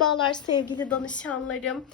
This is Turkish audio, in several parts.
Merhabalar sevgili danışanlarım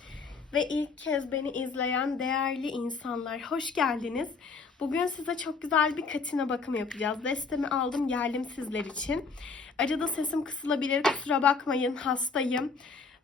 ve ilk kez beni izleyen değerli insanlar. Hoş geldiniz. Bugün size çok güzel bir katina bakımı yapacağız. Destemi aldım geldim sizler için. Arada sesim kısılabilir kusura bakmayın hastayım.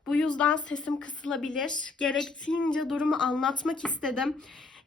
Bu yüzden sesim kısılabilir. Gerektiğince durumu anlatmak istedim.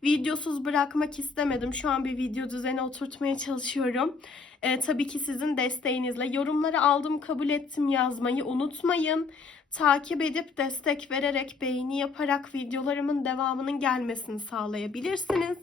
Videosuz bırakmak istemedim. Şu an bir video düzeni oturtmaya çalışıyorum. Ee, tabii ki sizin desteğinizle. Yorumları aldım, kabul ettim yazmayı unutmayın. Takip edip destek vererek, beğeni yaparak videolarımın devamının gelmesini sağlayabilirsiniz.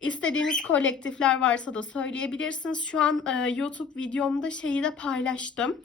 İstediğiniz kolektifler varsa da söyleyebilirsiniz. Şu an e, YouTube videomda şeyi de paylaştım.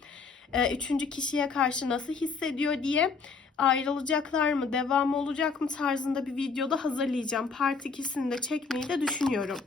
E, üçüncü kişiye karşı nasıl hissediyor diye ayrılacaklar mı, devam olacak mı tarzında bir videoda hazırlayacağım. Part 2'sini de çekmeyi de düşünüyorum.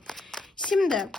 Şimdi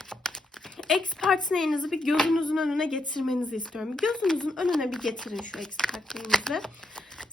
ex partnerinizi bir gözünüzün önüne getirmenizi istiyorum. Gözünüzün önüne bir getirin şu ex partnerinizi.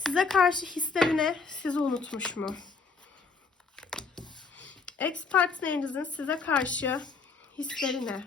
Size karşı hislerine sizi unutmuş mu? Ex partnerinizin size karşı hisleri ne?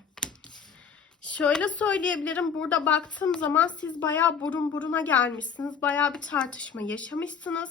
Şöyle söyleyebilirim. Burada baktığım zaman siz bayağı burun buruna gelmişsiniz. Bayağı bir tartışma yaşamışsınız.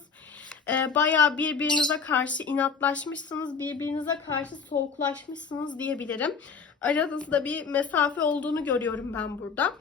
Ee, bayağı birbirinize karşı inatlaşmışsınız. Birbirinize karşı soğuklaşmışsınız diyebilirim. Aranızda bir mesafe olduğunu görüyorum ben burada.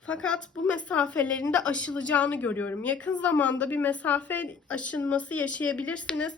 Fakat bu mesafelerin de aşılacağını görüyorum. Yakın zamanda bir mesafe aşınması yaşayabilirsiniz.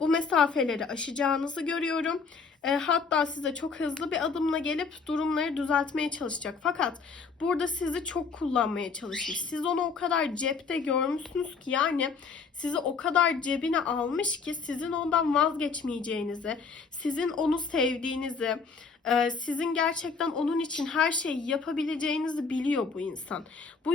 Bu mesafeleri aşacağınızı görüyorum. E, hatta size çok hızlı bir adımla gelip durumları düzeltmeye çalışacak. Fakat burada sizi çok kullanmaya çalışmış. Siz onu o kadar cepte görmüşsünüz ki yani sizi o kadar cebine almış ki sizin ondan vazgeçmeyeceğinizi, sizin onu sevdiğinizi, e, sizin gerçekten onun için her şeyi yapabileceğinizi biliyor bu insan. Bu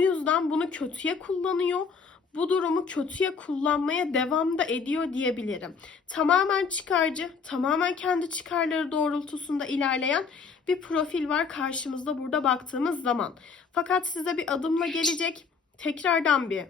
yüzden bunu kötüye kullanıyor bu durumu kötüye kullanmaya devam da ediyor diyebilirim. Tamamen çıkarcı, tamamen kendi çıkarları doğrultusunda ilerleyen bir profil var karşımızda burada baktığımız zaman. Fakat size bir adımla gelecek. Tekrardan bir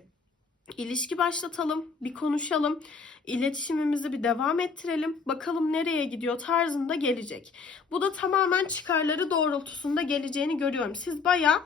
ilişki başlatalım, bir konuşalım. İletişimimizi bir devam ettirelim. Bakalım nereye gidiyor tarzında gelecek. Bu da tamamen çıkarları doğrultusunda geleceğini görüyorum. Siz bayağı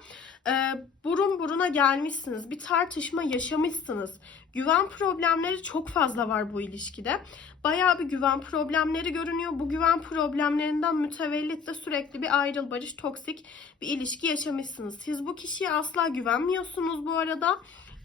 e, burun buruna gelmişsiniz. Bir tartışma yaşamışsınız. Güven problemleri çok fazla var bu ilişkide. Bayağı bir güven problemleri görünüyor. Bu güven problemlerinden mütevellit de sürekli bir ayrıl barış toksik bir ilişki yaşamışsınız. Siz bu kişiye asla güvenmiyorsunuz bu arada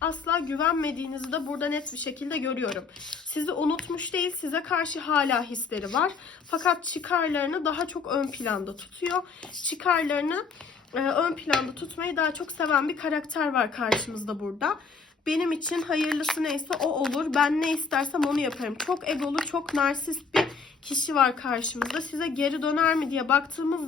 asla güvenmediğinizi de burada net bir şekilde görüyorum. Sizi unutmuş değil, size karşı hala hisleri var. Fakat çıkarlarını daha çok ön planda tutuyor. Çıkarlarını e, ön planda tutmayı daha çok seven bir karakter var karşımızda burada. Benim için hayırlısı neyse o olur. Ben ne istersem onu yaparım. Çok egolu, çok narsist bir kişi var karşımızda. Size geri döner mi diye baktığımız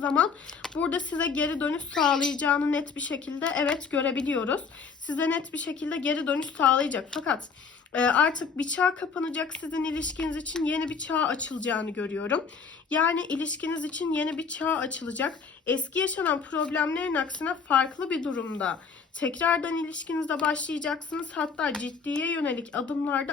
zaman burada size geri dönüş sağlayacağını net bir şekilde evet görebiliyoruz. Size net bir şekilde geri dönüş sağlayacak. Fakat artık bir çağ kapanacak sizin ilişkiniz için yeni bir çağ açılacağını görüyorum. Yani ilişkiniz için yeni bir çağ açılacak. Eski yaşanan problemlerin aksine farklı bir durumda tekrardan ilişkinizde başlayacaksınız. Hatta ciddiye yönelik adımlarda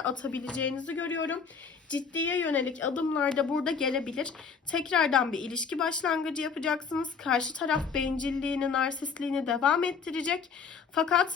atabileceğinizi görüyorum ciddiye yönelik adımlar da burada gelebilir. Tekrardan bir ilişki başlangıcı yapacaksınız. Karşı taraf bencilliğini, narsistliğini devam ettirecek. Fakat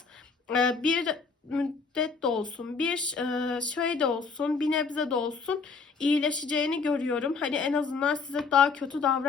e, bir müddet de olsun, bir e, şöyle de olsun, bir nebze de olsun iyileşeceğini görüyorum. Hani en azından size daha kötü davran